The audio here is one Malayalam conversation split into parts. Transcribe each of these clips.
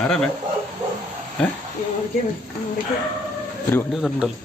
ആരാമേ മേ. ഒരു വണ്ടി വന്നിട്ടുണ്ടല്ലോ.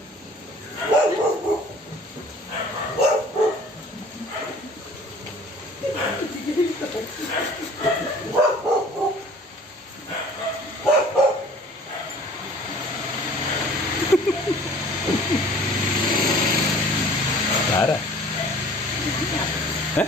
ആരാ? ഏ?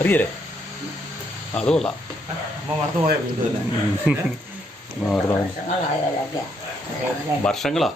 അറിയല്ലേ അത് കൊള്ളാം. അമ്മ മറന്നുപോയ വർഷങ്ങളാ?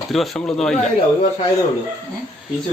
ഒത്തിരി വർഷങ്ങളൊന്നും ആയില്ല. ഒരു വർഷമായതേ ഉള്ളൂ. ഈശോ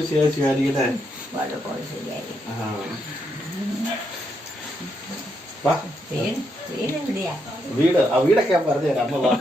എവിടെയാ? വീട്. ആ വീടൊക്കെ ഞാൻ പറഞ്ഞുതരാം. അമ്മ വാ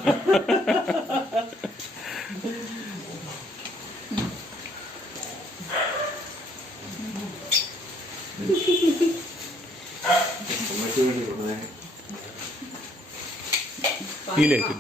അമ്മയ്ക്ക് വേണ്ടി കൊണ്ടുവന്നേ. ഈ ലൈറ്റ്.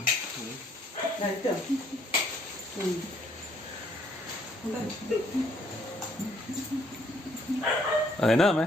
അതെന്നാ അമ്മേ?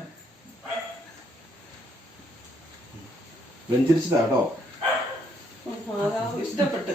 വെഞ്ചരിച്ചതാ കേട്ടോ മാതാവ് ഇഷ്ടപ്പെട്ട്.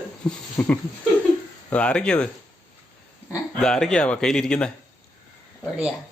അതാരൊക്കെയാ അത്? ഏ? കയ്യിലിരിക്കുന്നേ?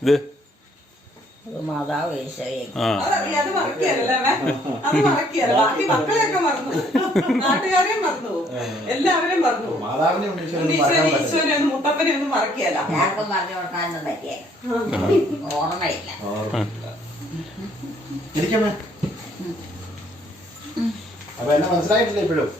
ഇത്. മാതാവ് എല്ലാവരെയും മറന്നു. ഈശ്വരനെ മുത്തപ്പനെ ഒന്നും മറക്കുകയല്ല ആർക്കും പറഞ്ഞു കൊടുക്കാനൊന്നും പറ്റിയ ഓർമ്മയില്ല. ഓർമ്മയില്ല. ഇരിക്കമ്മേ. അപ്പൊ എന്നെ മനസ്സിലായിട്ടില്ല ഇപ്പോഴും.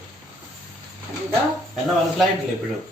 എന്നെ മനസ്സിലായിട്ടില്ല ഇപ്പോഴും.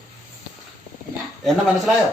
എന്നെ? മനസ്സിലായോ?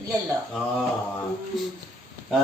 ഇല്ലല്ലോ. ആ ആ.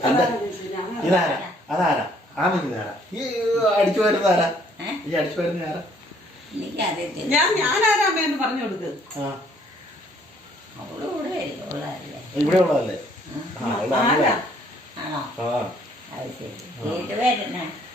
എന്റെ ഇതാരാ? അതാരാ? ആ ആരാ ഈ അടിച്ചു വരുന്ന ആരാ? ഈ അടിച്ചു വരുന്ന ആരാ? ഞാൻ ഞാനാരാ പറഞ്ഞു കൊടുക്ക്? ഇവിടെ ഉള്ളതല്ലേ?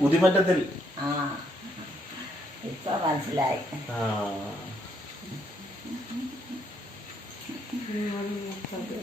ഉദിമറ്റത്തിൽ ആ ഇപ്പൊ മനസ്സിലായി. ആ.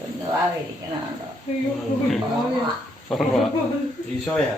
ഒന്നുവാതിരിക്കണുണ്ടോ ഈശോയാ.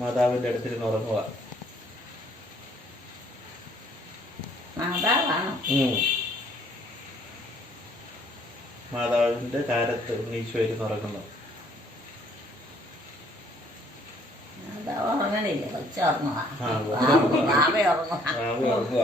മാതാവിന്റെ അടുത്തിരുന്ന് ഉറങ്ങുക മാതാവാണോ? മാതാവിന്റെ താരത്ത് ഈശോ ഇരുന്ന് ഉറങ്ങുന്നു. ഉറങ്ങുക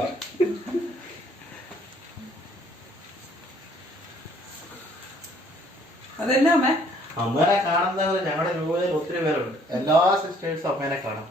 അതെന്നാ അമ്മേ? അമ്മേനെ കാണുന്നവർ ഞങ്ങളുടെ രൂപതയിൽ ഒത്തിരി പേരുണ്ട്. എല്ലാ സിസ്റ്റേഴ്സും അമ്മേനെ കാണാം.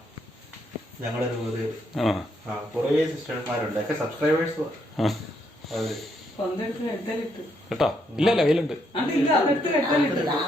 ഞങ്ങളുടെ രൂപതയിൽ. ആ. കുറേ സിസ്റ്റേഴ്സ്മാരുണ്ട് ഒക്കെ സബ്സ്ക്രൈബേഴ്സ് കേട്ടോ? ഇല്ല ഇല്ല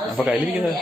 അപ്പൊ കയ്യിലിരിക്കുന്നത്?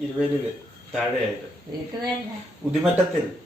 ഇരുപതിൽ താഴെയായിട്ട്. ഉദിമറ്റത്തിൽ.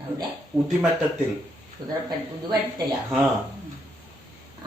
അവിടെ? ഉദിമറ്റത്തിൽ. ആ.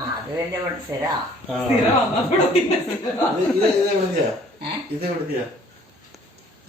അത് ഇവിടെ സ്ഥിരാ.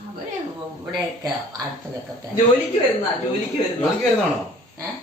അവർ ഇവിടെയൊക്കെ അടുത്തതൊക്കെ തന്നെ. ജോലിക്ക് വരുന്ന ജോലിക്ക് വരുന്ന. ജോലിക്ക് വരുന്നതാണോ?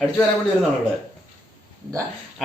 അടിച്ചു വരാൻ വേണ്ടി വരുന്നാണോ ഇവിടെ?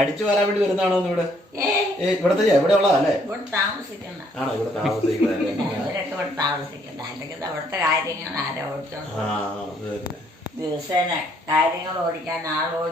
അടിച്ചു വരാൻ വേണ്ടി വരുന്നതാണോ ഇവിടെ? ഇവിടത്തെ ഇവിടെ ഉള്ളതാ അല്ലേ? ഇവിടെ താമസിക്കുന്ന. ആണോ ഇവിടെ പിന്നെ അവരൊക്കെ ഇവിടെ താമസിക്കുന്ന. അല്ലെങ്കിൽ അവിടുത്തെ കാര്യങ്ങൾ ആരോ ഓടിച്ചോണ്ട് ആ അത് തന്നെ. ദിവസേന കാര്യങ്ങൾ ഓടിക്കാൻ ആളോ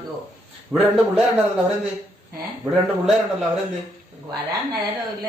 ഇവിടെ രണ്ട് പിള്ളേരുണ്ടായിരുന്നു അവരെന്ത്? ഇവിടെ രണ്ട് പിള്ളേരുണ്ടല്ലോ അവരെന്ത്? വരാൻ നേരമില്ല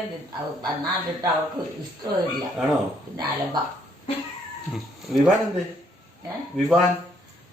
വന്നാലിട്ട് അവർക്ക് ഇഷ്ടമില്ല ആണോ? പിന്നെ അലമ്പ. വിവാൻ എന്ത്? വിവാൻ?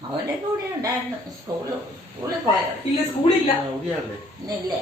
അവന്റെ കൂടെ ഉണ്ടായിരുന്നു. സ്കൂളിൽ സ്കൂളിൽ പോയോ? ഇല്ല സ്കൂളില്ല. ഉടിയാണല്ലേ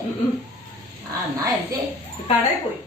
ആ എന്നാ എന്തേ? കടയിൽ പോയി.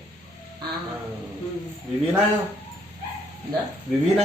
ആ. വിവീനായോ എന്താ? വിവീന?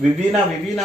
വിവീന വിവീന?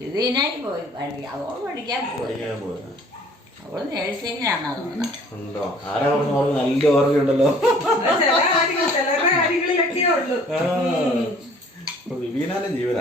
വിവീനായി പോയി. പഠിക്കാൻ അവൾ പഠിക്കാൻ പോയി. തോന്നുന്നത് ഉണ്ടോ? ആരാ ഓർമ്മ നല്ല ഓർമ്മയുണ്ടല്ലോ വിവീനാന്റെ ജീവന.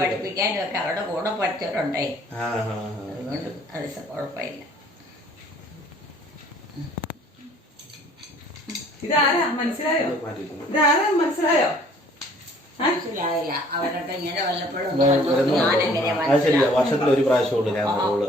പഠിപ്പിക്കാനും ഒക്കെ അവിടെ കൂടെ പഠിച്ചവരുണ്ടേ. അതുകൊണ്ട് അത് കുഴപ്പമില്ല. ഇതാരാ? മനസ്സിലായോ? ഇത് ഇതാരാ? മനസ്സിലായോ? മനസ്സിലായില്ല. അവരൊക്കെ ഇങ്ങനെ വല്ലപ്പോഴും വർഷത്തിൽ ഒരു പ്രാവശ്യമുള്ളൂ ഞാൻ റോൾ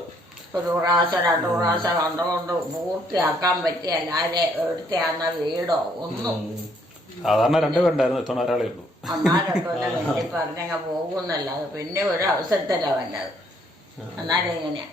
ഒരു പ്രാവശ്യം രണ്ടു പ്രാവശ്യം കണ്ടുകൊണ്ട് പൂർത്തിയാക്കാൻ പറ്റിയ അല്ലാതെ എടുത്താന്ന വീടോ? ഒന്നും. സാധാരണ രണ്ടുപേരുണ്ടായിരുന്നു ഇത്തവണ ഒരാളേ ഉള്ളൂ. അന്നാലൊക്കെ വേണ്ടി പറഞ്ഞങ്ങ് പോകുന്നല്ലാതെ പിന്നെ ഒരു അവസരത്തിലാ വല്ലത് എന്നാലും എങ്ങനെയാ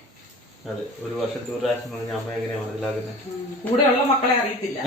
അതെ ഒരു വർഷത്തിൽ ഒരു പ്രാവശ്യം ഞാൻ എങ്ങനെയാ മനസ്സിലാക്കുന്നത് കൂടെയുള്ള മക്കളെ അറിയത്തില്ല.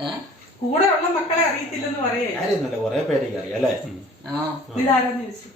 ഏ? കൂടെയുള്ള മക്കളെ അറിയത്തില്ലെന്ന് പറയേ. ആരെയൊന്നുമല്ല കുറെ പേരേക്ക് അറിയാം അല്ലേ? ആ. ഇതാരാന്ന് ചോദിച്ചു.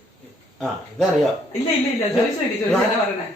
ആ ഇതറിയാം. ഇല്ല ഇല്ല ഇല്ല ചോദിച്ചു ചോദിച്ചു ചോദിച്ചാ പറഞ്ഞേ?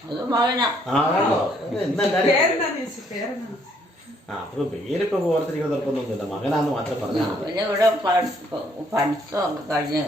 അത് മകനാ. ആ ആണോ എന്നെല്ലാരും പേരെന്താന്ന് ചോദിച്ചു പേരെന്താന്ന് ചോദിച്ചു. ആ അപ്പൊ പേരിപ്പോ ഓർത്തിരിക്കുന്ന നിർബന്ധമൊന്നുമില്ല. മകനാന്ന് മാത്രം പറഞ്ഞാൽ മതി. അവന് ഇവിടെ പഠി- പഠിത്തമൊക്കെ കഴിഞ്ഞ്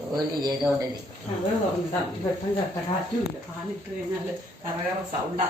ജോലി ചെയ്തോണ്ടിരിക്കും തുറന്നിടാം വെട്ടം ചട്ട കാറ്റും ഇല്ല. ഫാനിട്ട് കഴിഞ്ഞാൽ കറകറ സൗണ്ടാ.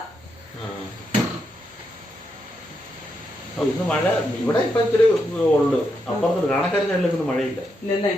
ആ. ഓ, ഇന്ന് മഴ ഇവിടെ ഇപ്പൊ ഇത്തിരി ഉള്ളു. അപ്പുറത്ത് കാണക്കാരൻ ചെല്ലുന്ന മഴയില്ല. ഇല്ലല്ലേ?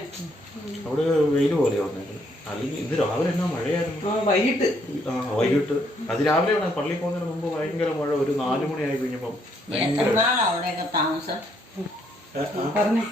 അവിടെ വെയിൽ പോലെ വന്നേക്കുന്നത് അല്ലെങ്കിൽ ഇത് രാവിലെ എന്നാ മഴയായിരുന്നു? വൈകിട്ട്. ആ വൈകിട്ട്. അത് രാവിലെയാണ് പള്ളി പോകുന്നതിന് മുമ്പ് ഭയങ്കര മഴ. ഒരു നാലു മണിയായി കഴിഞ്ഞപ്പം. നീ പറഞ്ഞു?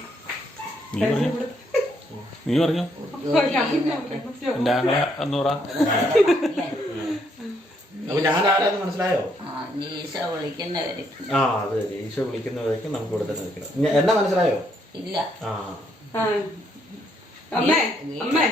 നീ പറഞ്ഞു? ജോലി ചെയ്യുന്നൊക്കെ ആങ്ങള എന്നൂറ അപ്പൊ ഞാൻ ആരാന്ന് മനസ്സിലായോ? ആ ഈശ വിളിക്കുന്നവര്. ആ അത്. ഈശോ വിളിക്കുന്നവരേക്കും നമുക്ക് ഇവിടെ തന്നെ നിൽക്കണം. എന്നാ മനസ്സിലായോ? ഇല്ല. ആ. അമ്മേ അമ്മേ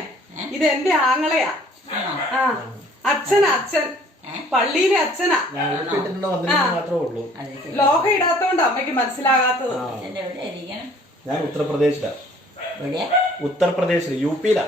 ഇത് എന്റെ ആങ്ങളെയാ. ആ അച്ഛനാ അച്ഛൻ. പള്ളിയിലെ അച്ഛനാ. ലോഹ ഇടാത്തോണ്ട് അമ്മയ്ക്ക് മനസ്സിലാകാത്തത്. ഞാൻ ഉത്തർപ്രദേശിലാ. ഉത്തർപ്രദേശിൽ ഉത്തർപ്രദേശിൽ യു പിയിലാ.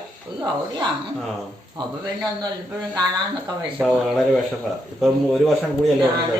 വളരെ വിഷമാ ഇപ്പം ഒരു വർഷം കൂടിയല്ലേ അല്ലേ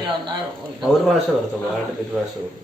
ഒരു പ്രാവശ്യം വരത്തുള്ളൂ. ഒരു പ്രാവശ്യം ഉള്ളൂ.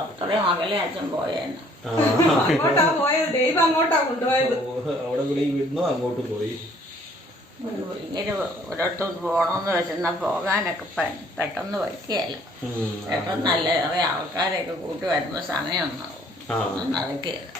അത്രയും അകലെ അച്ഛൻ പോയെന്ന് അങ്ങോട്ടാ പോയത്. ദൈവം അങ്ങോട്ടാ കൊണ്ടുപോയത്. അവിടെ കൂടി വിടുന്നു അങ്ങോട്ട് പോയി? ഇങ്ങനെ ഒരിടത്തോട്ട് പോകണമെന്ന് വെച്ചെന്നാൽ പോകാനൊക്കെ പെ- പെട്ടെന്ന് പറ്റിയല്ല. പെട്ടെന്നല്ല കുറേ ആൾക്കാരൊക്കെ കൂട്ടി വരുമ്പോൾ സമയമൊന്നാവും നടക്കുകയില്ല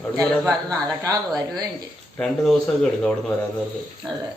അവിടെ ചിലപ്പോൾ അത് നടക്കാതെ വരുകയും ചെയ്യും. രണ്ട് ദിവസമൊക്കെ എടുക്കും അവിടെ വരാൻ നേരത്ത്. അതെ.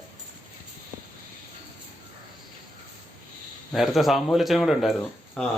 നേരത്തെ സാമൂലച്ചനും കൂടെ ഉണ്ടായിരുന്നു.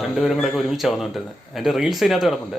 രണ്ടുപേരും കൂടെ ഒക്കെ ഒരുമിച്ചാണ് വന്നുകൊണ്ടിരുന്നത് അതിന്റെ റീൽസ് ഇതിനകത്ത് കിടപ്പുണ്ട്.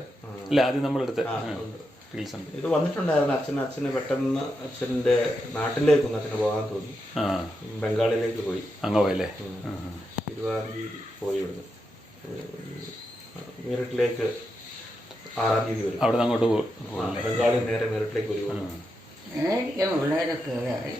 അല്ല ആദ്യം നമ്മളെടുത്ത്. റീൽസ് ഉണ്ട്. ഇത് വന്നിട്ടുണ്ടായിരുന്നു അച്ഛൻ അച്ഛന് പെട്ടെന്ന് അച്ഛന്റെ നാട്ടിലേക്കൊന്ന് അച്ഛന് പോകാൻ തോന്നി. ആ. ബംഗാളിലേക്ക് പോയി. അങ്ങ് പോയല്ലേ? ഇരുപതാം തീയതി പോയി ഇവിടുന്ന്. മീററ്റിലേക്ക് ആറാം തീയതി വരും. അവിടെ അങ്ങോട്ട് ബംഗാളിൽ നേരെ മീററ്റിലേക്ക് വരും. അങ്ങനെയിരിക്കും പിള്ളേരൊക്കെ കയറി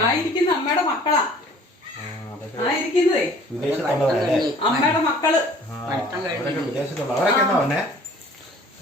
ആ ഇരിക്കുന്ന അമ്മയുടെ മക്കളാ. വിദേശത്തുള്ളവരല്ലേ? അമ്മയുടെ മക്കൾ. അവരൊക്കെ വിദേശത്തുള്ള അവരൊക്കെ എന്നാ വന്നേ?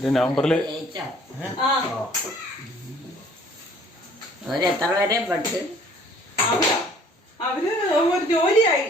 ഒരു നവംബറിൽ ആ. അവരെത്ര വരെയും പഠിച്ച്? അവരാ അവർ ഒരു ജോലിയായി.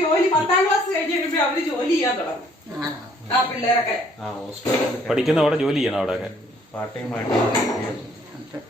ജോലി പത്താം ക്ലാസ് കഴിഞ്ഞ് കഴിയുമ്പോ അവർ ജോലി ചെയ്യാൻ തുടങ്ങും. ആണോ? ആ പിള്ളേരൊക്കെ. ആ ഹോസ്റ്റലിൽ പഠിക്കുന്ന അവിടെ ജോലി ചെയ്യണം അവിടെയൊക്കെ. പാർട്ട് ടൈം ആയിട്ട്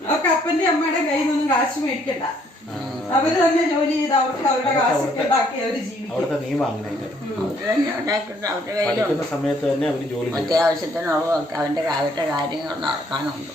അവർക്ക് അപ്പന്റെ അമ്മയുടെ കയ്യിൽ നിന്നും കാശ് മേടിക്കണ്ട. അവർ തന്നെ ജോലി ചെയ്ത് അവർക്ക് അവരുടെ കാശൊക്കെ ഉണ്ടാക്കി അവർ ജീവിക്കും. അവിടുത്തെ നിയമം സമയത്ത് തന്നെ അവർ ജോലി അവന്റെ അത്യാവശ്യത്തിനുള്ളതൊക്കെ അവരുടെ കാര്യങ്ങൾ നടക്കാനുണ്ട്.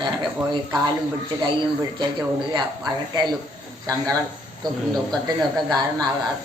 വേറെ പോയി കാലും പിടിച്ച് കൈയും പിടിച്ചേച്ച് ഓടുക. വഴക്കലും സങ്കടത്തും ദുഃഖത്തിനൊക്കെ കാരണമാകാതെ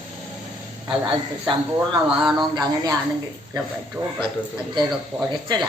അത് സമ്പൂർണമാണോ സമ്പൂർണമാകണമെങ്കിൽ അങ്ങനെയാണെങ്കിൽ പറ്റുമോ പറ്റും. മറ്റേത് കുഴച്ചില്ല.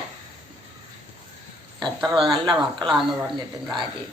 എത്ര നല്ല മക്കളാന്ന് പറഞ്ഞിട്ടും കാര്യം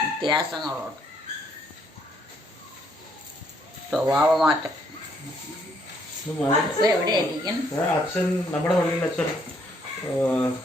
വ്യത്യാസങ്ങളുണ്ട് സ്വഭാവമാറ്റം അച്ഛൻ നമ്മുടെ പള്ളിയിൽ അച്ഛൻ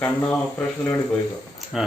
കണ്ണ ഓപ്പറേഷന് വേണ്ടി പോയിക്കോ ആ.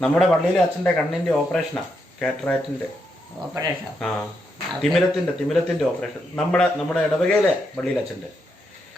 നമ്മുടെ പള്ളിയിലെ അച്ഛന്റെ കണ്ണിന്റെ ഓപ്പറേഷനാ കാറ്ററാറ്റിന്റെ ഓപ്പറേഷൻ ആ തിമിരത്തിന്റെ തിമിരത്തിന്റെ ഓപ്പറേഷൻ. നമ്മുടെ നമ്മുടെ ഇടവകയിലെ പള്ളിയിലെ അച്ഛന്റെ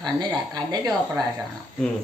കണ്ണിന്? കണ്ണിന്റെ ഓപ്പറേഷനാണോ? ഉം.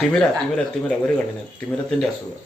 തിമിര തിമിര തിമിര ഒരു കണ്ണിന് തിമിരത്തിന്റെ അസുഖം.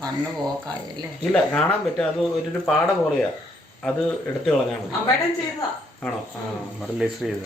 കണ്ണ് പോക്കായല്ലേ? ഇല്ല കാണാൻ പറ്റും അത് ഒരു പാട പോലെയാ. അത് എടുത്തു കളഞ്ഞാൽ മതി. ആണോ? ആ. ലേസർ ചെയ്ത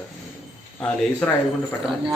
ആ ലേസർ ആയതുകൊണ്ട് പെട്ടെന്ന്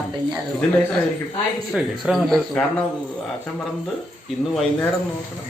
ഇത് ലേസർ ആയിരിക്കും. കാരണം അച്ഛൻ പറഞ്ഞത് ഇന്ന് വൈകുന്നേരം നോക്കണം.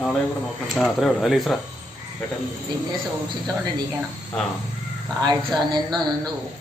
നാളെ കൂടെ നോക്കണം. ആ അത്രേ ഉള്ളൂ. ലേസറാ പെട്ടെന്ന് പിന്നെ സൂക്ഷിച്ചോണ്ടിരിക്കണം. ആ. കാഴ്ച നിന്ന് നിന്ന് പോകും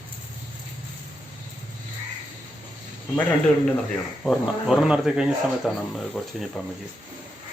അമ്മ രണ്ട് കണ്ണിന്റെ നടത്തിയാണ് ഓർമ്മ ഓർമ്മ നടത്തി കഴിഞ്ഞ സമയത്താണ് അമ്മ കുറച്ച് കഴിഞ്ഞപ്പോൾ അമ്മയ്ക്ക്.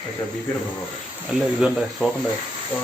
പക്ഷേ ബി പിയുടെ പ്രോബ്ലം അല്ല ഇതുണ്ട് സ്ട്രോക്ക് ഉണ്ടായി ആ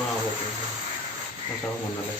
ഓക്കെ വന്നല്ലേ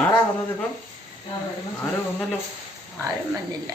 ആരാ വന്നത് ഇപ്പം? ആരോ വന്നല്ലോ? ആരും വന്നില്ല.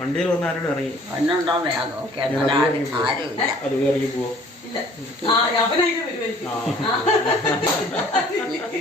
വണ്ടിയിൽ വന്ന ആരോട് ഇറങ്ങി? വന്നുണ്ടോന്ന് ആരും ആരുമില്ല അത് ഇറങ്ങി പോവോ?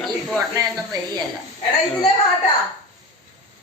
ഈ പൊട്ടനെയൊന്നും വരികയല്ല എടാ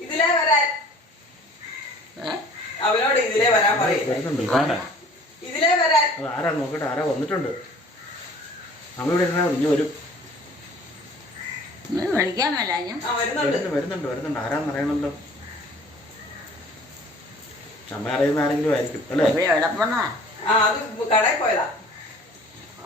ഇതിലേ വരാൻ. അവരോട് അവനോട് ഇതിലേ വരാൻ പറയും. ഇതിലേ വരാൻ. ആരാ നോക്കട്ടെ? ആരാ വന്നിട്ടുണ്ട്? അമ്മ ഇവിടെ ഇരുന്നാ ഇനി വരും. നീ വിളിക്കാൻ മേല ഞാൻ ആ വരുന്നുണ്ട്. വരുന്നുണ്ട് ആരാന്ന് അറിയണല്ലോ. അമ്മ അറിയുന്ന ആരെങ്കിലും ആയിരിക്കും അല്ലേ? ഇവിടെ എടപ്പണ ആ അത് കടയിൽ പോയതാ.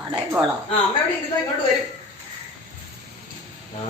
കടയിൽ ആ അമ്മ എവിടെ ഇരുന്നോ? ഇങ്ങോട്ട് വരും. ആ.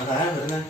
അതാരാ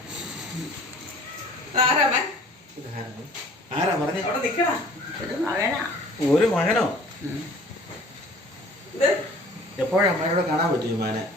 ആരാ പറഞ്ഞേ? ഒരു മകനാ. എപ്പോഴും അമ്മയോടെ കാണാൻ പറ്റും മാനെ.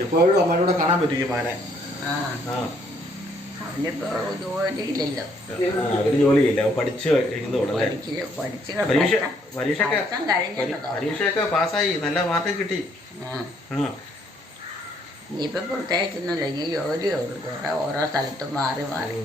എപ്പോഴും അമ്മയോടെ കാണാൻ പറ്റും മാനെ. ജോലിയില്ലല്ലോ. ജോലിയില്ല. പഠിച്ച്. പരീക്ഷയൊക്കെ പാസ്സായി. നല്ല മാർക്ക് കിട്ടി. ആ. ഇനിയിപ്പം പ്രത്യേകിച്ചൊന്നുമില്ല ഇനി ജോലിയേ ഉള്ളൂ. കുറേ ഓരോ സ്ഥലത്തും മാറി മാറി.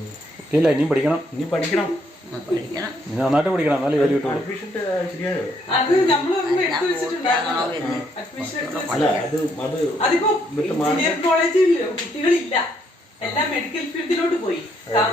ഇല്ല ഇനിയും പഠിക്കണം. ഇനി പഠിക്കണം. പഠിക്കണം. ഇനി നന്നായിട്ട് പഠിക്കണം. എന്നാലേ ജോലി കിട്ടുള്ളൂ. അഡ്മിഷന്റെ ശരിയായോ? അത് നമ്മൾ എടുത്തു അഡ്മിഷൻ എടുത്ത് അതിപ്പോ എഞ്ചിനീയറിംഗ് കോളേജിൽ കുട്ടികളില്ല. എല്ലാം മെഡിക്കൽ ഫീൽഡിലോട്ട് പോയി.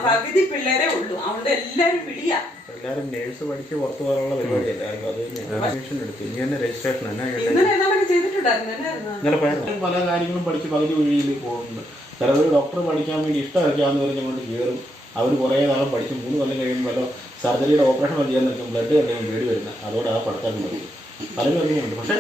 പകുതി പിള്ളേരെ ഉള്ളൂ. അവിടെ എല്ലാരും പിടിയാ എല്ലാരും നേഴ്സ് പഠിച്ച് പുറത്തു പോകാനുള്ള പരിപാടി രജിസ്ട്രേഷൻ എടുത്തു. ഇനി തന്നെ രജിസ്ട്രേഷൻ ഇന്നലെ പല കാര്യങ്ങളും പഠിച്ച് പകുതി വഴിയിൽ പോകുന്നുണ്ട്. ചിലവർ ഡോക്ടർ പഠിക്കാൻ വേണ്ടി ഇഷ്ടമൊക്കെയാന്ന് പറഞ്ഞ് കൊണ്ട് കയറും. അവർ കുറേ നാളും പഠിച്ച് മൂന്ന് കൊല്ലം കഴിയുമ്പോൾ വല്ല സർജറിയുടെ ഓപ്പറേഷൻ ചെയ്യാൻ നിൽക്കും. ബ്ലഡ് കണ്ടെങ്കിൽ പേടി വരുന്നത് അതോടെ ആ പഠിത്തം മതി. പലരും അറിയുന്നുണ്ട് പക്ഷെ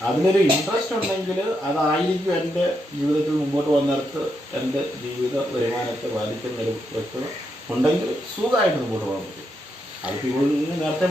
അതിനൊരു ഇൻട്രസ്റ്റ് ഉണ്ടെങ്കിൽ അതായിരിക്കും എന്റെ ജീവിതത്തിൽ മുമ്പോട്ട് വന്നിടത്ത് എന്റെ ജീവിത വരുമാനത്തെ ബാധിക്കുന്ന ഒരു വ്യക്തത ഉണ്ടെങ്കിൽ സുഖമായിട്ട് മുമ്പോട്ട് പോകാൻ പറ്റും. അതിപ്പോൾ ഇവിടെ നേരത്തെ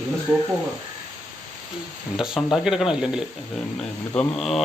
ഇതിന് സ്കോപ്പ് പോകാം ഇൻട്രസ്റ്റ് ഇല്ലെങ്കിൽ.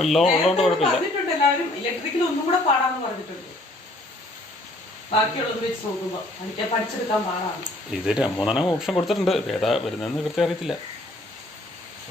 ഉള്ളതുകൊണ്ട് കുഴപ്പമില്ല. പറഞ്ഞിട്ടുണ്ട് എല്ലാവരും. ഇലക്ട്രിക്കൽ ഒന്നും കൂടെ പാടാന്ന് പറഞ്ഞിട്ടുണ്ട്. ബാക്കിയുള്ളത് വെച്ച് നോക്കുമ്പോ എനിക്ക് പഠിച്ചെടുക്കാൻ പാടാണ്. ഇത് മൂന്നാം ഓപ്ഷൻ കൊടുത്തിട്ടുണ്ട്. ഏതാ വരുന്നതെന്ന് കൃത്യം അറിയത്തില്ല.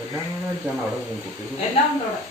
എല്ലാം അവിടെ കുട്ടി എല്ലാം ഉണ്ട് അവിടെ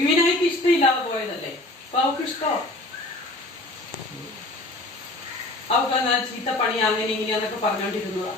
ഇവിനായിക്ക് ഇഷ്ടമില്ലാതെ പോയതല്ലേ? അപ്പൊ അവൾക്ക് ഇഷ്ടോ? അവൾക്ക് എന്നാ ചീത്ത പണി അങ്ങനെ ഇങ്ങനെയാന്നൊക്കെ പറഞ്ഞോണ്ടിരുന്നതാ.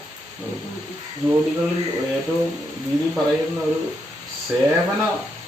ജോലികളിൽ ഏറ്റവും രീതി പറയുന്ന ഒരു സേവന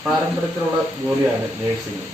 പാരമ്പര്യത്തിലുള്ള ജോലിയാണ് നേഴ്സിംഗ്.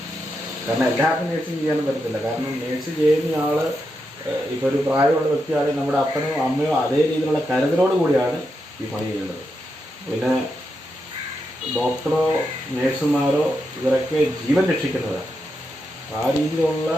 കാരണം എല്ലാവർക്കും നേഴ്സിംഗ് ചെയ്യാനും പറ്റത്തില്ല. കാരണം നേഴ്സ് ചെയ്യുന്ന ആൾ ഇപ്പോൾ ഇപ്പൊ ഒരു പ്രായമുള്ള വ്യക്തിയാണെങ്കിൽ നമ്മുടെ അപ്പനോ അമ്മയോ അതേ രീതിയിലുള്ള കരുതലോട് കൂടിയാണ് ഈ പണി ചെയ്യേണ്ടത്. പിന്നെ ഡോക്ടറോ നേഴ്സുമാരോ ഇവരൊക്കെ ജീവൻ രക്ഷിക്കുന്നവരാണ് ആ രീതിയിലുള്ള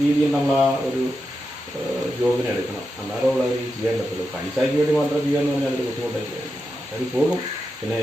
രീതിയിൽ നമ്മൾ ആ ഒരു ജോബിനെ എടുക്കണം. അല്ലാതെ ഉള്ള ചെയ്യാൻ പറ്റുള്ളൂ പൈസയ്ക്ക് വേണ്ടി മാത്രം ചെയ്യാന്ന് പറഞ്ഞാൽ അതൊരു ബുദ്ധിമുട്ടൊക്കെ അത് പോകും. പിന്നെ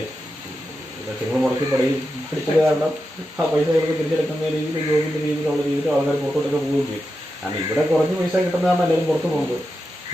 നിങ്ങൾ മുടക്കി പടയിൽ പഠിച്ചത് കാരണം ആ പൈസ ഇവർക്ക് തിരിച്ചെടുക്കുന്ന രീതിയിൽ ജോബിന്റെ രീതിയിലുള്ള രീതിയിൽ ആൾക്കാർ പുറത്തോട്ടൊക്കെ പോവുകയും ചെയ്യും. കാരണം ഇവിടെ കുറഞ്ഞ് പൈസ കിട്ടുന്നതാണ് എല്ലാവരും പുറത്ത് പോകുന്നത്.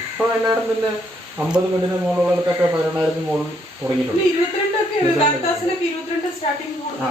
ഇപ്പോൾ എല്ലാവരും പിന്നെ അമ്പത് ബെഡിന് മുകളിലുള്ളവർക്കൊക്കെ പതിനെണ്ണായിരത്തിന് മുകളിൽ തുടങ്ങിയിട്ടുണ്ട്.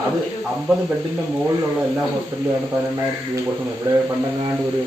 അത് അമ്പത് ബെഡിന്റെ മുകളിലുള്ള എല്ലാ ഹോസ്പിറ്റലിലാണ് പതിനെണ്ണായിരം രൂപ കൊടുക്കുന്നത്. ഇവിടെ പണ്ടെങ്ങാണ്ട് ഒരു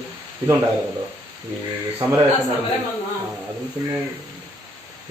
ഇതുണ്ടായിരുന്നല്ലോ. ഈ സമരമൊക്കെ സമരം അതിൽ പിന്നെ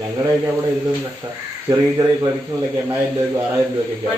ഞങ്ങളുടെയൊക്കെ അവിടെ ഇതിലും കഷ്ട. ചെറിയ ചെറിയ ക്ലിനിക്കുകളിലൊക്കെ എണ്ണായിരം രൂപയ്ക്ക് ആറായിരം രൂപയ്ക്കൊക്കെ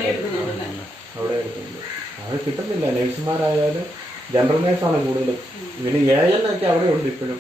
അവിടെ എടുക്കുന്നുണ്ട് അത് കിട്ടുന്നില്ല നഴ്സുമാരായാലും ജനറൽ നേഴ്സാണ് കൂടുതലും പിന്നെ എ എൻ ഒക്കെ അവിടെ ഉണ്ട് ഇപ്പോഴും.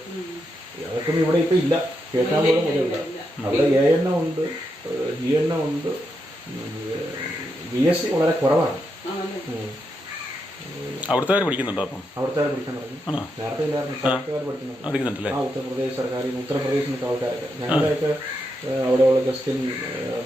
അതൊക്കെ ഇവിടെ ഇപ്പം ഇല്ല. കേൾക്കാൻ പോലും ഇല്ല അവിടെ എ എൻ ഉണ്ട് ജി എൻ ഉണ്ട് ബി എസ് സി വളരെ കുറവാണ്. അവിടുത്തെ പഠിക്കുന്നുണ്ടോ അപ്പം? അവിടുത്തെ പഠിക്കാൻ തുടങ്ങി നേരത്തെ ഇല്ലായിരുന്നു പഠിക്കുന്നുണ്ടല്ലേ ഉത്തർപ്രദേശ് സർക്കാരിൽ ഉത്തർപ്രദേശിൽ നിന്നൊക്കെ ആൾക്കാരൊക്കെ. ഞങ്ങളുടെയൊക്കെ അവിടെയുള്ള ക്രിസ്ത്യൻ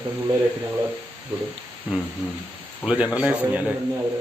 പെൺപിള്ളേരെയൊക്കെ ഞങ്ങൾ വിടും. ജനറൽ തന്നെ അവർ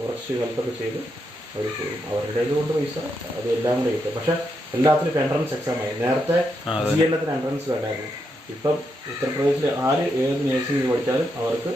കുറച്ച് ഹെൽപ്പൊക്കെ ചെയ്ത് അവർ അവരുടെ കൊണ്ട് പൈസ അത് എല്ലാം കൂടെ കിട്ടും. പക്ഷെ എല്ലാത്തിനും എൻട്രൻസ് എക്സാം നേരത്തെ ജി എല്ലാത്തിന് എൻട്രൻസ് വേണ്ടായിരുന്നു. ഇപ്പം ഉത്തർപ്രദേശിൽ ആര് ഏത് നേഴ്സിംഗ് പഠിച്ചാലും അവർക്ക്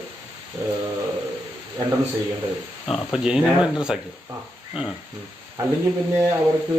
എൻട്രൻസ് ചെയ്യേണ്ടി വരും. ആ അപ്പം ജെയിൻ എൻട്രൻസ് ആക്കിയോ ആ. ആ. ഉം. അല്ലെങ്കിൽ പിന്നെ അവർക്ക്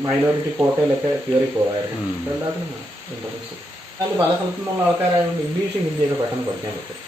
മൈനോറിറ്റി കോട്ടയിലൊക്കെ കയറി പോകായിരുന്നു ഇപ്പം എല്ലാത്തിനും എൻട്രൻസ് അതിൽ പല സ്ഥലത്തു നിന്നുള്ള ആൾക്കാരായതുകൊണ്ട് ഇംഗ്ലീഷും ഹിന്ദിയൊക്കെ പെട്ടെന്ന് പഠിക്കാൻ പറ്റും.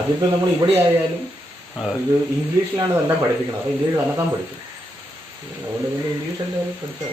അതിപ്പോൾ നമ്മൾ ഇവിടെ ആയാലും ഇത് ഇംഗ്ലീഷിലാണ് എല്ലാം പഠിപ്പിക്കുന്നത്. അപ്പോൾ ഇംഗ്ലീഷ് തന്നെത്താൻ പഠിക്കും. അതുകൊണ്ട് പിന്നെ ഇംഗ്ലീഷ് എല്ലാവരും പഠിച്ചാൽ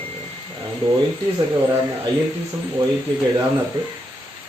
അതുകൊണ്ട് ഒ എൽ ടീസ് ഒക്കെ വരാറുണ്ട് ഐ എൽ ടീസും ഒ എൽ ടി ഒക്കെ എഴുതാൻ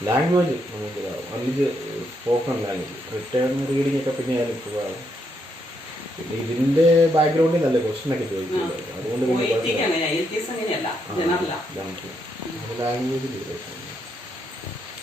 ലാംഗ്വേജ് നമുക്ക് ഇതാവും. അല്ലെങ്കിൽ സ്പോക്കൺ ലാംഗ്വേജ് റിട്ടേൺ റീഡിംഗ് ഒക്കെ പിന്നെ ഞാൻ ഇപ്പോഴാണ് പിന്നെ ഇതിന്റെ ബാക്ക്ഗ്രൗണ്ടിൽ നല്ല ക്വസ്റ്റൻ ഒക്കെ ചോദിക്കുന്നത് അതുകൊണ്ട് പിന്നെ പോയിറ്റിക്ക്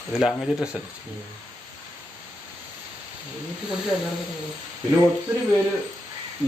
ഇത് ലാംഗ്വേജ് ടെസ്റ്റ് പിന്നെ ഒത്തിരി പേര്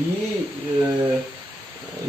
ഈ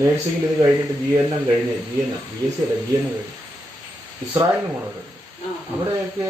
നേഴ്സിംഗിൽ ഇത് കഴിഞ്ഞിട്ട് ജി എൻ എം കഴിഞ്ഞ് G N M B S C അല്ല ജി എൻ എം കഴിഞ്ഞ്. ഇസ്രായേലിന് പോണവരുണ്ട്. അവിടെയൊക്കെ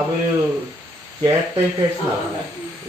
അവർ കെയർ ടേക്കേഴ്സ് എന്നാണ്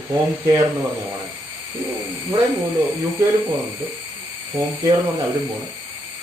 ഹോം കെയർ എന്ന് പറഞ്ഞ പോണേ. ഇവിടെയും പോകുന്നു യു കെയിലും പോകുന്നുണ്ട്. ഹോം കെയർ എന്ന് പറഞ്ഞാൽ അവരും പോകണം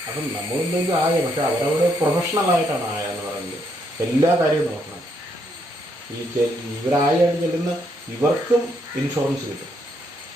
അപ്പം നമ്മളെന്തെങ്കിലും ആയ പക്ഷെ അവരവിടെ പ്രൊഫഷണൽ ആയിട്ടാണ് ആയെന്ന് പറയുന്നത്. എല്ലാ കാര്യവും നോക്കണം. ഈ ഇവരായിട്ട് ചെല്ലുന്ന ഇവർക്കും ഇൻഷുറൻസ് കിട്ടും.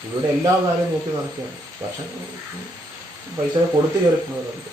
ഇവിടെ എല്ലാ കാര്യവും നോക്കി നടക്കുകയാണ്. പക്ഷെ പൈസ കൊടുത്ത് കയറി പോകുന്നവരുണ്ട്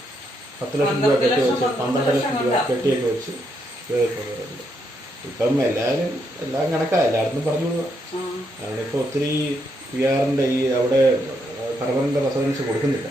പത്ത് ലക്ഷം രൂപ കെട്ടി വെച്ച് പന്ത്രണ്ട് ലക്ഷം രൂപ കെട്ടിയൊക്കെ വെച്ച് കയറി പോകുന്നവരുണ്ട് ഇപ്പം എല്ലാവരും എല്ലാം കണക്കാ. എല്ലായിടത്തും പറഞ്ഞു. കാരണം ഇപ്പോൾ ഒത്തിരി പി ആറിന്റെ ഈ അവിടെ പെർമനന്റ് റെസിഡൻസ് കൊടുക്കുന്നില്ല.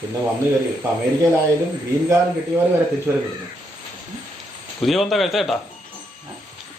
പിന്നെ വന്ന് കയറി ഇപ്പം അമേരിക്കയിലായാലും ഗ്രീൻ കാർഡ് കിട്ടിയവരെ വരെ തിരിച്ചു വരെ കിട്ടുന്നു പുതിയ ബന്ധം കഴുത്തേട്ടാ.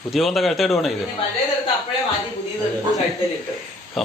പുതിയ കൊന്ത കഴുത്തേടുവാണ് ഇത്?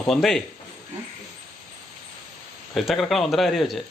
കൊന്തേ. കഴുത്ത കിടക്കണം ഒന്നര കാര്യം വെച്ചേ.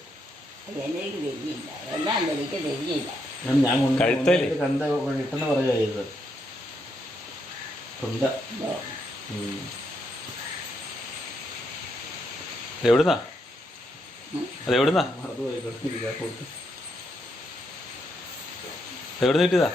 കഴുത്തേൽ? കണ്ട എവിടുന്നാ അതെവിടുന്നാ? എവിടുന്ന് കിട്ടിയതാ?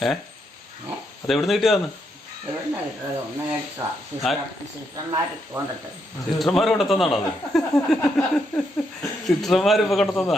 ഏ? അത് എവിടുന്ന് കിട്ടിയതാന്ന്? സിസ്റ്റർമാർ കൊണ്ടെത്തന്നാണോ അത്? സിസ്റ്റർമാർ ഇപ്പൊ കൊണ്ടെത്തന്നാ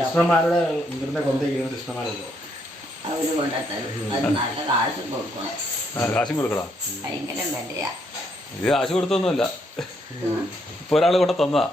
സിസ്റ്റർമാരുടെ കൊന്തയ്ക്കുന്ന സിസ്റ്റർമാരല്ലോ കൊണ്ടെത്തരും അത് നല്ല കാശ് കൊടുക്കണം. കാശും കൊടുക്കടാ. ഭയങ്കര വിലയാ. ഇത് കാശ് കൊടുത്തൊന്നുമില്ല. ഇപ്പൊ ഒരാൾ കൊണ്ട് തന്നതാ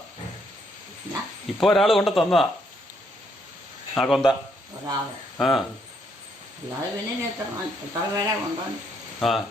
ഇപ്പൊ ഒരാൾ കൊണ്ട് തന്നതാ ആ കൊന്ത ഒരാൾ ആ. അല്ലാതെ പിന്നെ ഇനി എത്ര എത്ര പേരെ കൊണ്ടുവന്നു? ആ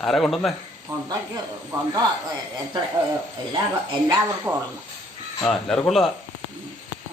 ആരാ കൊണ്ടുവന്നേ? കൊണ്ടൊക്കെ കൊണ്ട എത്ര എല്ലാ എല്ലാവർക്കും ആ എല്ലാവർക്കും ഉള്ളതാ.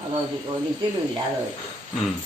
അത് ഒരു- ഒരിക്കലും ഇല്ലാതെ വരും. ഉം.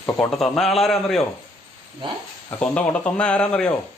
ഇപ്പൊ കൊണ്ട തന്ന ആളാരാന്നറിയോ ഏ? ആ കൊന്ത കൊണ്ട തന്ന ആരാന്നറിയോ?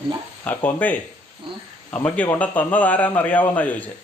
എന്നാ ആ കൊന്തേ. ഉം. അമ്മയ്ക്ക് കൊണ്ട തന്നത് ആരാന്നറിയാവോന്നാ ചോദിച്ചേ.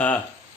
ആ.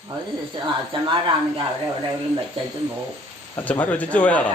അവർ അച്ഛന്മാരാണെങ്കിൽ അവരെ എവിടെയെങ്കിലും വെച്ചും പോകും അച്ഛന്മാർ വെച്ചിട്ട് പോയതാണോ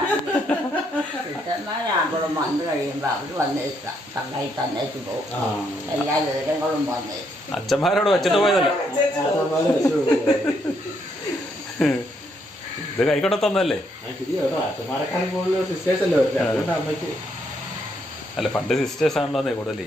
സിസ്റ്റർമാരാകുമ്പോഴും വന്നു കഴിയുമ്പോൾ അവർ വന്ന് തങ്ങായി തന്നേച്ച് പോകും. ആ. എല്ലാ വിവരങ്ങളും വന്ന് അച്ഛന്മാരോട് വെച്ചിട്ട് പോയതല്ല. ഇത് കൈക്കൊണ്ട തന്നല്ലേ? അല്ലേ വരുന്നത് അതുകൊണ്ട് അല്ല പണ്ട് സിസ്റ്റേഴ്സ് ആണല്ലോ കൂടുതലേ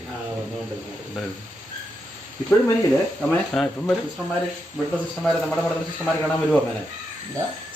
ഇപ്പോഴും വരില്ലേ അമ്മേ? ആ ഇപ്പം വരും. സിസ്റ്റർമാര് ഇവിടുത്തെ സിസ്റ്റർമാരെ നമ്മുടെ മഠത്തിലെ സിസ്റ്റർമാരെ കാണാൻ വരുമോ അമ്മേനെ?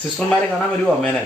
സിസ്റ്റർമാരെ കാണാൻ വരുമോ അമ്മേനെ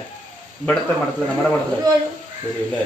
ഇവിടത്തെ മഠത്തിൽ നമ്മുടെ മഠത്തിൽ? ഒരു ഒരു.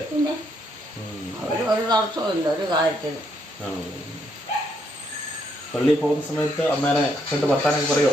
പള്ളിയിൽ പോകുന്ന സമയത്ത് അമ്മേനെ കണ്ട് വർത്താനൊക്കെ പറയോ?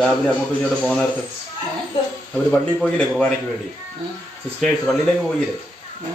രാവിലെ അങ്ങോട്ടും ഇങ്ങോട്ട് പോകുന്ന നേരത്ത്. അവർ പള്ളിയിൽ പോയില്ലേ കുർബാനയ്ക്ക് വേണ്ടി? സിസ്റ്റേഴ്സ് പള്ളിയിലേക്ക് പോയില്ലേ?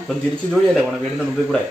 അപ്പം തിരിച്ചു ജോലിയല്ലേ പോണേ? വീടിന്റെ മുമ്പിൽ കൂടെ.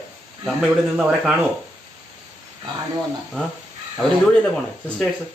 അമ്മ ഇവിടെ നിന്ന് അവരെ കാണുമോ അവർ ജോലിയല്ലേ പോണേ? സിസ്റ്റേഴ്സ്?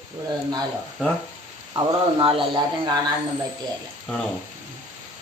ആ? അവിടെ നിന്നാലോ എല്ലാവരും കാണാനൊന്നും പറ്റിയല്ല. ആണോ?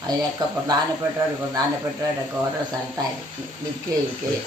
അതിനൊക്കെ പ്രധാനപ്പെട്ടവർ പ്രധാനപ്പെട്ടവരൊക്കെ ഓരോ സ്ഥലത്തായിരിക്കും. നിൽക്കുകയും ഇരിക്കുകയും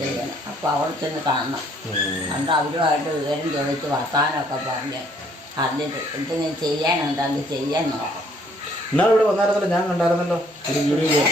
ചെയ്യണം. അപ്പോൾ അവിടെ ചെന്ന് കാണണം. അതുകൊണ്ട് അവരുമായിട്ട് വിവരം ചോദിച്ച് വർത്താനമൊക്കെ പറഞ്ഞ് അറിഞ്ഞിട്ട് എന്തെങ്കിലും ചെയ്യാനുണ്ട് അത് ചെയ്യാൻ നോക്കാം ഇന്നാൾ ഇവിടെ വന്നായിരുന്നല്ലോ? ഞാൻ കണ്ടായിരുന്നല്ലോ? ഒരു വീഡിയോ.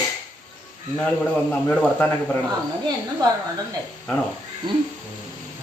ഇന്നാൾ ഇവിടെ വന്ന് അമ്മയോട് വർത്താനൊക്കെ പറയണം അങ്ങനെ എന്നും പറഞ്ഞിട്ടുണ്ടല്ലേ ആണോ.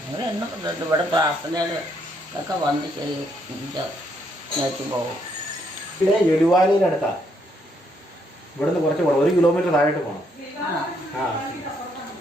അങ്ങനെ എന്നും ഇവിടെ പ്രാർത്ഥനയിൽ ഒക്കെ വന്ന് ചെയ്യും. വെച്ച് പോകും പിന്നെ എലുവാലിയുടെ ഇവിടുന്ന് കുറച്ച് പോകണം ഒരു കിലോമീറ്റർ താഴോട്ട് പോകണം ശ്രീവാപുരം ആ.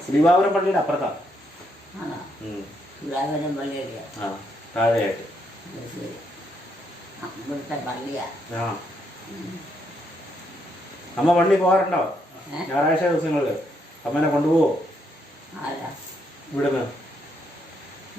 ശ്രീബാപുരം പള്ളിയുടെ അപ്പുറത്താ. ആണോ? ഉം. സുധാകരൻ പള്ളിയുടെ ആ താഴെയായിട്ട്. ആ, ഇവിടുത്തെ പള്ളിയാ. ആ. അമ്മ പള്ളി പോകാറുണ്ടോ? ഞായറാഴ്ച ദിവസങ്ങളിൽ അമ്മേനെ കൊണ്ടുപോവോ? ഇവിടുന്ന്.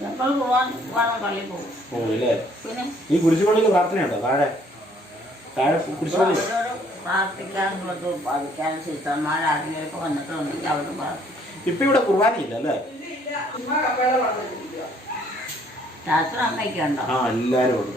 ഞങ്ങൾ പോവാൻ പോവാൻ പള്ളി പോകും. പോകില്ലേ പിന്നെ? ഈ കുരിശുപള്ളിയിൽ പ്രാർത്ഥനയുണ്ടോ? താഴെ. താഴെ കുരിശുപള്ളി. അവരോട് വന്നിട്ടുണ്ടെങ്കിൽ പ്രാർത്ഥിക്കും. ഇപ്പൊ ഇവിടെ കുർബാനയില്ല അല്ലേ? ശാസ്ത്ര ആ എല്ലാരും ഉണ്ട്.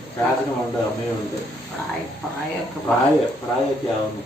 അമ്മയുണ്ട് പ്രായ പ്രായമൊക്കെ പ്രായം പ്രായമൊക്കെ ആവുന്നു.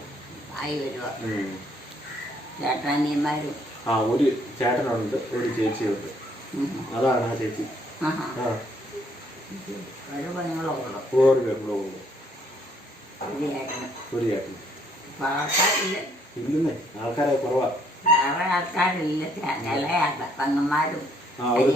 ആയി വരുക ഉം. ചേട്ടാനിയന്മാരും ആ ഒരു ചേട്ടനുണ്ട് ഒരു ചേച്ചിയുണ്ട്. അതാണ് ആ ചേച്ചി ഒരു ചേട്ടൻ ഇല്ലെന്നേ ആൾക്കാരെ കുറവാ. വേറെ ആൾക്കാരില്ല. ചെ- ചില ആൾക്കാർ പെങ്ങന്മാരും ആ, ഒരു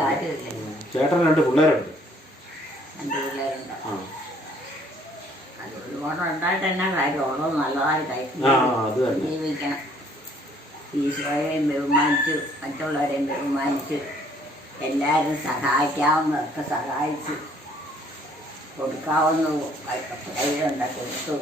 ആരും ഇല്ല. ചേട്ടൻ രണ്ട് പിള്ളേരുണ്ട്. രണ്ട് പിള്ളേരുണ്ട്. ആ. ഉണ്ടായിട്ട് തന്നെ കാര്യം. ഓരോ നല്ലതായിട്ടായി ആ അത് തന്നെ. ജീവിക്കണം. ഈശോയെയും ബഹുമാനിച്ച് മറ്റുള്ളവരെയും ബഹുമാനിച്ച് എല്ലാവരും സഹായിക്കാവുന്നതൊക്കെ സഹായിച്ച് കൊടുക്കാവുന്ന. കയ്യിലുണ്ട് കൊടുത്തു.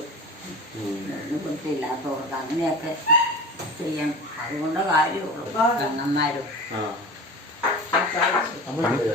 ഒന്നും കൊടുത്തില്ലാത്തവർക്ക് അങ്ങനെയൊക്കെ ചെയ്യാം. അതുകൊണ്ട് കാര്യമുള്ളൂ. പെങ്ങന്മാരും.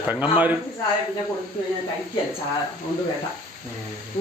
പെങ്ങന്മാരും ചായ പിന്നെ കൊടുത്തു കഴിഞ്ഞാൽ കഴിക്കുകയല്ല. ചായ കൊണ്ട് വേണ്ട.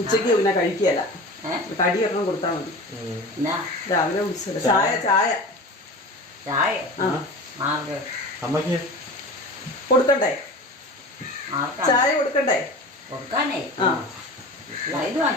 ഉച്ചയ്ക്ക് പിന്നെ കഴിക്കുകയല്ല. ഏഹ് കടി ഒരെണ്ണം കൊടുത്താൽ മതി. രാവിലെ ചായ? ചായ ചായ. ആ. അമ്മയ്ക്ക് കൊടുക്കണ്ടേ? ചായ കൊടുക്കണ്ടേ? കൊടുക്കാനേ. ആ.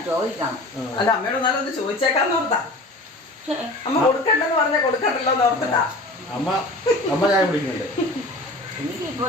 ചോദിക്കണം. അല്ല അമ്മയോട് എന്നാലും ഒന്ന് ചോദിച്ചേക്കാന്ന് ഓർത്താ. അമ്മ കൊടുക്കണ്ടെന്ന് പറഞ്ഞാൽ കൊടുക്കണ്ടല്ലോ എന്ന് ഓർത്തിട്ടാ. അമ്മ അമ്മ ചായ കുടിക്കുന്നുണ്ട്.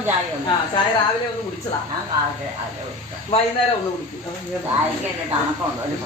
ചായ ആ ചായ രാവിലെ ഒന്ന് കുടിച്ചതാ. ഞാൻ കാലത്ത് അത് കൊടുക്കാം. വൈകുന്നേരം ഒന്ന് കുടിക്കും. ചായക്ക് കഴിച്ചല്ലോ കണക്കുണ്ട് ഒരു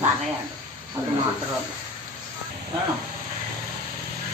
സമയമുണ്ട് അത് മാത്രമല്ല വേണോ?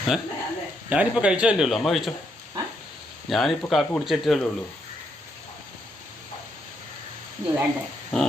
ഏ? ഞാനിപ്പോൾ അമ്മ കഴിച്ചോ? ഞാനിപ്പോൾ കാപ്പി കുടിച്ചിട്ടേ ഉള്ളൂ. വേണ്ടേ? ആ.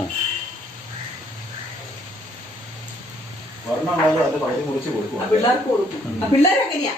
പിള്ളേർക്ക് കൊടുക്കും. പിള്ളേരും അങ്ങനെയാ.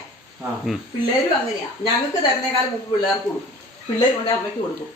പിള്ളേരും അങ്ങനെയാ. ഞങ്ങൾക്ക് തരുന്നേക്കാളും മുമ്പ് പിള്ളേർക്ക് കൊടുക്കും. പിള്ളേർ കൊണ്ട് അമ്മയ്ക്ക് കൊടുക്കും.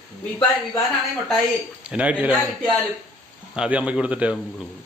വിവാനാണെങ്കിൽ മുട്ടായി എന്നാ കിട്ടിയാലും ആദ്യം അമ്മയ്ക്ക് കൊടുത്തിട്ടേ കൊടുക്കും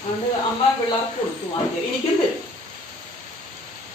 അതുകൊണ്ട് അമ്മ പിള്ളേർക്ക് കൊടുക്കും ആദ്യം. എനിക്കും തരും ഭക്ഷണകാര്യത്തിൽ അമ്മയ്ക്ക് പണ്ടും നമ്മൾ എന്നാ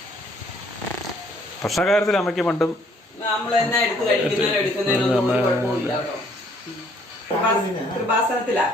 എടുത്ത് കഴിക്കുന്നതിനും എടുക്കുന്നതിനൊന്നും ഒരു കുഴപ്പമില്ല കാര്യത്തിൽ അമ്മയ്ക്ക് കൃപാസനത്തിലാ.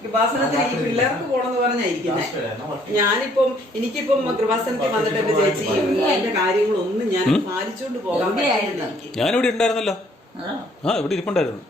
കൃപാസനത്തിൽ ഈ പിള്ളേർക്ക് പോണെന്ന് പറഞ്ഞായിരിക്കുന്നേ. ഞാനിപ്പം എനിക്കിപ്പം കൃപാസനത്തിൽ വന്നിട്ട് എന്റെ ചേച്ചി എന്റെ കാര്യങ്ങളൊന്നും ഞാൻ പാലിച്ചുകൊണ്ട് പോകാൻ. ഞാനിവിടെ ഉണ്ടായിരുന്നല്ലോ. ആ. ഇവിടെ ഇരിപ്പുണ്ടായിരുന്നു.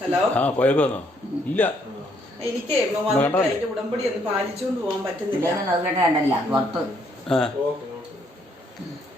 ഹലോ? ആ പോയേക്കോന്നോ ഇല്ല. എനിക്ക് അതിന്റെ ഉടമ്പടി ഒന്നും പാലിച്ചുകൊണ്ട് പോകാൻ പറ്റുന്നില്ല ഇല്ലെങ്കിൽ നോക്കിയിട്ട് കണ്ടല്ല പുറത്ത് ആ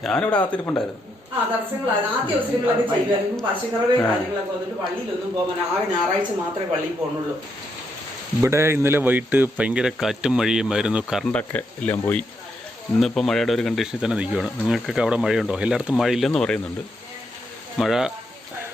ഞാനിവിടെ ആത്തിരിപ്പുണ്ടായിരുന്നു ആ ആദ്യ അവസരങ്ങളൊക്കെ ചെയ്യുമായിരുന്നു പശുക്കറവയും കാര്യങ്ങളൊക്കെ വന്നിട്ട് പള്ളിയിലൊന്നും പോകാൻ ആകെ ഞായറാഴ്ച മാത്രമേ പള്ളിയിൽ പോകുന്നുള്ളൂ ഇവിടെ ഇന്നലെ വൈകിട്ട് ഭയങ്കര കാറ്റും മഴയുമായിരുന്നു കറണ്ടൊക്കെ എല്ലാം പോയി. ഇന്നിപ്പോൾ മഴയുടെ ഒരു കണ്ടീഷനിൽ തന്നെ നിൽക്കുകയാണ്. നിങ്ങൾക്കൊക്കെ അവിടെ മഴയുണ്ടോ? എല്ലായിടത്തും മഴയില്ലെന്ന് പറയുന്നുണ്ട്. മഴ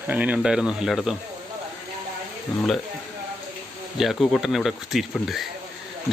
എങ്ങനെയുണ്ടായിരുന്നു എല്ലായിടത്തും. നമ്മൾ ജാക്കു കൂട്ടൻ ഇവിടെ കുത്തിയിരിപ്പുണ്ട്.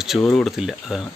ചോറ് കൊടുത്തില്ല. അതാണ്.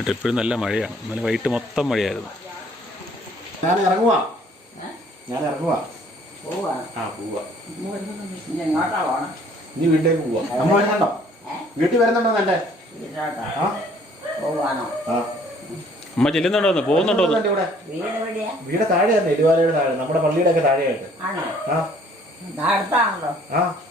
എന്നിട്ട് എപ്പോഴും നല്ല മഴയാണ്. ഇന്നലെ വൈകിട്ട് മൊത്തം മഴയായിരുന്നു. ഞാൻ ഇറങ്ങുവാ? ഞാൻ ഇറങ്ങുവാ. ആ പോവാ. ഇനി വീട്ടിലേക്ക് പോവാ. അമ്മ വരുന്നുണ്ടോ വീട്ടിൽ വരുന്നുണ്ടോ എന്റെ അമ്മ ചെല്ലുന്നുണ്ടോന്ന്? ഇവിടെ? വീട് താഴെ തന്നെ എരുവാലയുടെ താഴെ. നമ്മുടെ പള്ളിയുടെ ഒക്കെ താഴെയായിട്ട്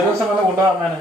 ഒരു ദിവസം വന്ന് കൊണ്ടുപോകാൻ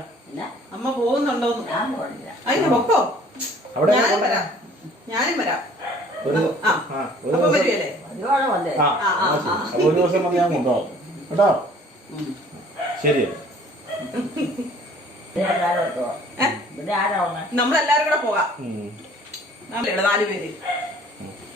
അമ്മ പോകുന്നുണ്ടോ ഞാൻ പോണില്ല. അതിന് പൊക്കോ? അവിടെ ഞാനും വരാം. ഞാനും വരാം. ഒരു ആ ഒരു അപ്പം ദിവസം വരുവല്ലേ? ഒരുപാട് വന്നേ? ആ ആ, ആ, ആ, അപ്പൊ ഒരു ദിവസം വന്ന് ഞാൻ കൊണ്ടുപോകാം. കേട്ടോ? ശരി. ഇവിടെ ആരോ ഉണ്ടോ? ഇവിടെ ആരോ ഉള്ളെ? നമ്മളെല്ലാരും കൂടെ പോകാം. ഉം. നമ്മളിവിടെ നാല് പേര്.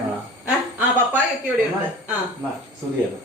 ആ. ഏ? ആ പപ്പായ ഒക്കെ ഇവിടെ ഉണ്ട്. ആ. എന്നാ, സുധിയാണ്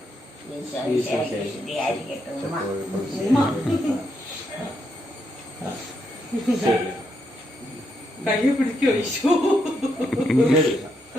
ഈശോ, ഈശോ, ഈശോ, ശരി. ശരിയായിരിക്കട്ടെ. ഉമ്മ. ശരി കൈ പിടിക്കോ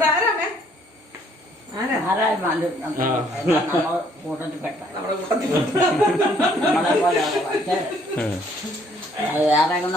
ആരാമേ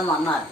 വന്നാൽ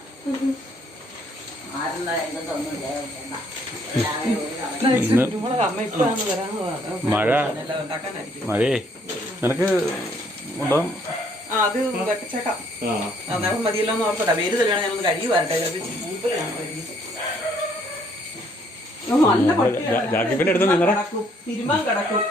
മഴ. മഴയേ. നിനക്ക് ഉണ്ടോ? അത് അന്നേരം മതിയല്ലോ എന്ന് ഓർക്കട്ടെ. വേര് കഴുകി വരട്ടെ. തിരുമാൻ കിടക്കും.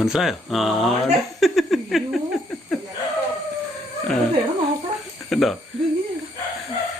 മനസ്സിലായോ.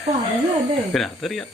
പറഞ്ഞതല്ലേ പിന്നെ അതറിയാം.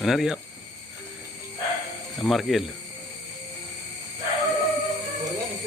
അവനറിയാം അതല്ലേ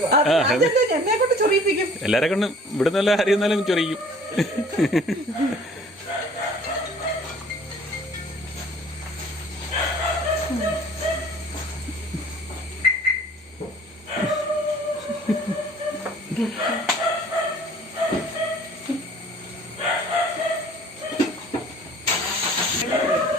എന്നെ കൊണ്ട് ചൊറിയിപ്പിക്കും. എല്ലാരെ കൊണ്ടും ഇവിടെ നല്ല അറിയുന്നാലും ചൊറിയിക്കും.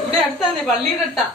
ഇവിടെ അടുത്താന്നേ പള്ളിയുടെ അടുത്താ.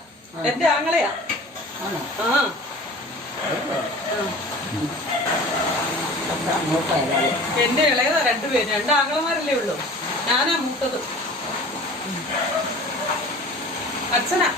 എന്റെ ആങ്ങളെയാ. ആ. എന്റെ ഇളയതാ രണ്ടുപേര്. രണ്ട് ആങ്ങളമാരല്ലേ ഉള്ളൂ. ഞാനാ മൂത്തത്. അച്ഛനാ.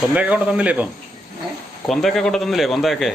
കൊന്തയൊക്കെ കൊണ്ട് തന്നില്ലേ ഇപ്പം? കൊന്തയൊക്കെ കൊണ്ട് തന്നില്ലേ കൊന്തയൊക്കെ?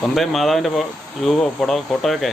കൊന്തയും മാതാവിന്റെ രൂപോ രൂപ ഫോട്ടോ ഫോട്ടോയൊക്കെ?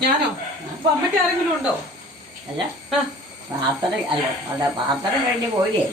ഞാനോ? അപ്പൊ അമ്മയ്ക്ക് ആരെങ്കിലും ഉണ്ടോ? അല്ല. ആ. പ്രാർത്ഥന അല്ല അല്ല പ്രാർത്ഥന കഴിഞ്ഞ് പോയില്ലേ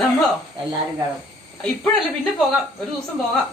നമ്മളോ എല്ലാരും കിടക്കും ഇപ്പോഴല്ലേ പിന്നെ പോകാം. ഒരു ദിവസം പോകാം.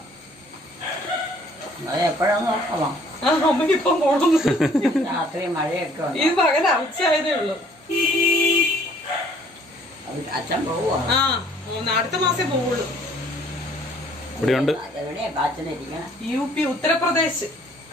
അത് എപ്പോഴാന്ന് നോക്കണം ആ അമ്മയ്ക്ക് ഇപ്പം പോകണം രാത്രി മഴയൊക്കെ ഉണ്ട്? ഇത് ഉച്ചയായതേ ഉള്ളൂ. അത് അച്ഛൻ പോവുക ആ ഉം, അടുത്ത മാസേ പോവുള്ളൂ. ഇവിടെയുണ്ട് എവിടെയാ അച്ഛൻ ഇരിക്കണം. U P Uttar Pradesh.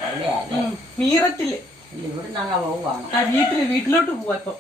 എവിടെയാ ഉം, മീററ്റിൽ. ഇവിടുന്ന് അങ്ങ് പോവുകയാണോ ആ വീട്ടിൽ വീട്ടിലോട്ട് പോവാ ഇപ്പൊ.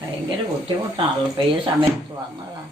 ഭയങ്കര ബുദ്ധിമുട്ടാണല്ലോ ഇപ്പൊ ഈ സമയത്ത് വന്നതാ.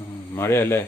ഉം, മഴയല്ലേ?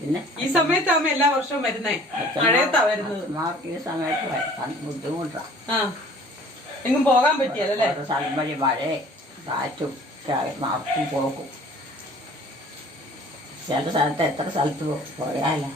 പിന്നെ ഈ സമയത്താകുമ്പോ എല്ലാ വർഷവും വരുന്നേ? മഴയത്താ വരുന്നത്. ഈ സമയത്ത് ആ. എങ്ങും പോകാൻ പറ്റിയല്ലേ ഓരോ സ്ഥലം വഴി മഴയും കാറ്റും ഒക്കെ ആയി നടക്കും പോക്കും ചില സ്ഥലത്ത് എത്ര സ്ഥലത്ത് പോയാലോ.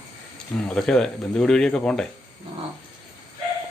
അതൊക്കെ അതെ. വഴിയൊക്കെ പോണ്ടേ? ആ.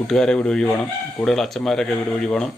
കൂട്ടുകാരെ വീട് വഴി പോകണം. കൂടുതൽ അച്ഛന്മാരൊക്കെ വീട് വഴി പോകണം.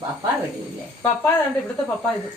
പപ്പ വഴിയില്ലേ പപ്പ ഏതാണ്ട് ഇവിടുത്തെ പപ്പ ഇത്.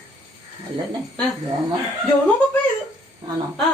അല്ലെന്നെ ആ. ജോമൻ ജോമോ പപ്പ ഇത്. ആണോ? ആ.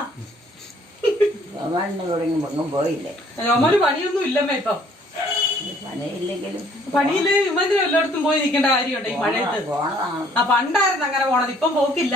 ജോമന് തുടങ്ങി ഒന്നും പോയില്ലേ? ജോമോന് പണിയൊന്നും ഇല്ലമ്മ ഇപ്പൊ. പണിയില്ലെങ്കിലും പണിയിൽ ഇവന്തിനും എല്ലായിടത്തും പോയി നിൽക്കേണ്ട കാര്യമുണ്ട് ഈ മഴയത്ത്. ആ പണ്ടായിരുന്നു അങ്ങനെ പോണത്. ഇപ്പം പോക്കില്ല.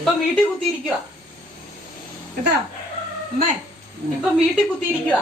ഇപ്പം വീട്ടിൽ കുത്തിയിരിക്കുക കേട്ടാ? അമ്മേ. ഇപ്പം വീട്ടിൽ കുത്തിയിരിക്കുക.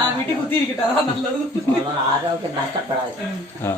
ആ വീട്ടിൽ കുത്തിയിരിക്കട്ടെ അതാ നല്ലത്. അതാ ആരോഗ്യം നഷ്ടപ്പെടാതെ. ആ.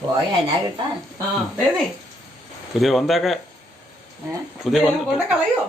പോയാ എന്നാ കിട്ടാൻ. ആ അതേന്നേ പുതിയ കൊണ്ട കളയോ?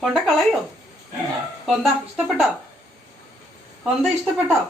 കൊണ്ട കളയോ? കൊന്ത ഇഷ്ടപ്പെട്ടോ? കൊന്ത ഇഷ്ടപ്പെട്ടോ?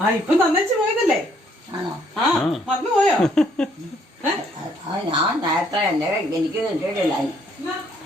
ആ ഇപ്പം തന്നേച്ച് പോയതല്ലേ? ആണോ? ആ വന്നു പോയോ ഞാൻ നേരത്തെ എന്റെ എനിക്ക് കിട്ടിയിട്ടില്ല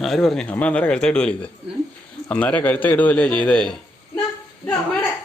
ആര് പറഞ്ഞു? അമ്മ അന്നേരം കഴുത്ത ഇടുവല്ലേ ഇത്. അന്നേരം കഴുത്ത ഇടുവല്ലേ ചെയ്തേ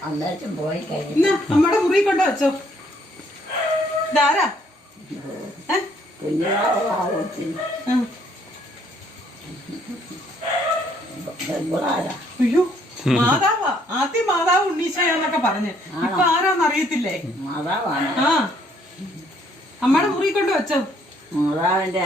അന്നേരം പോയി കഴിഞ്ഞു അമ്മയുടെ മുറി കൊണ്ട് വെച്ചോ. ഇതാരാ? ഏ? കുഞ്ഞുങ്ങളാവും ആ. ബന്ധുളാരാ അയ്യോ മാതാവാ. ആദ്യം മാതാവ് ഉണ്ണീശയാന്നൊക്കെ പറഞ്ഞ്. ഇപ്പൊ ആരാന്നറിയത്തില്ലേ? മാതാവാണ്. ആ. അമ്മയുടെ മുറി കൊണ്ട് വെച്ചോ. മാതാവിന്റെ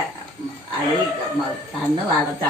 അടി കണ്ണ് നടത്ത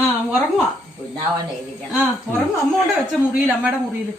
ആ ഉറങ്ങുവാ. കുഞ്ഞാവനെ ഇരിക്കണം. ആ ഉറങ്ങും അമ്മ കൊണ്ട് വെച്ച മുറിയിൽ അമ്മയുടെ മുറിയിൽ.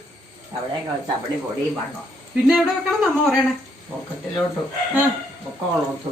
അവിടെയൊക്കെ വെച്ച അവിടെ പൊടിയും വണ്ണോ പിന്നെ എവിടെ വെക്കണം അമ്മ പറയണേ? പൊക്കത്തിലോട്ട് ആ. പൊക്കമുള്ളടത്ത്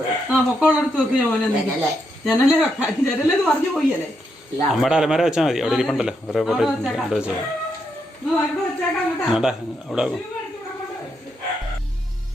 വെക്ക്. മോനെ ജനലെ. ജനലേ വെക്കാൻ. ജനലെന്ന് പറഞ്ഞു പോയല്ലേ? അല്ലേ അമ്മയുടെ അലമാര വെച്ചാൽ മതി. അവിടെ ഇരിപ്പുണ്ടല്ലോ. അവിടെ വെച്ചേക്കാം. അവിടെ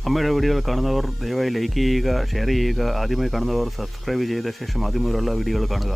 അമ്മയുടെ വീഡിയോകൾ കാണുന്നവർ ദയവായി ലൈക്ക് ചെയ്യുക ഷെയർ ചെയ്യുക ആദ്യമായി കാണുന്നവർ സബ്സ്ക്രൈബ് ചെയ്ത ശേഷം ആദ്യം മുതലുള്ള വീഡിയോകൾ കാണുക.